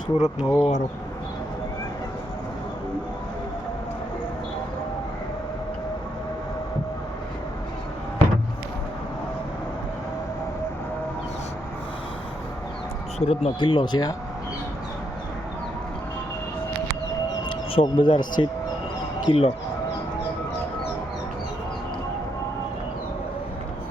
સુરતનો ઓવારો સુરતનો કિલ્લો છે આ ચોક બજાર સ્થિત કિલ્લો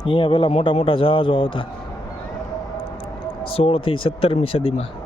અહીંયા પહેલાં મોટા મોટા જહાજો આવતા સોળથી સત્તરમી સદીમાં.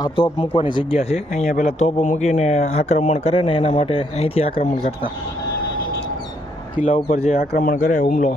આ તોપ મૂકવાની જગ્યા છે. અહીંયા પહેલાં તોપ મૂકીને આક્રમણ કરે ને એના માટે અહીંથી આક્રમણ કરતા. કિલ્લા ઉપર જે આક્રમણ કરે હુમલો,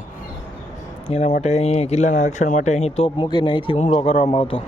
એના માટે અહીં કિલ્લાના રક્ષણ માટે અહીં તોપ મૂકીને અહીંથી હુમલો કરવામાં આવતો.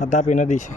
આ તાપી નદી છે.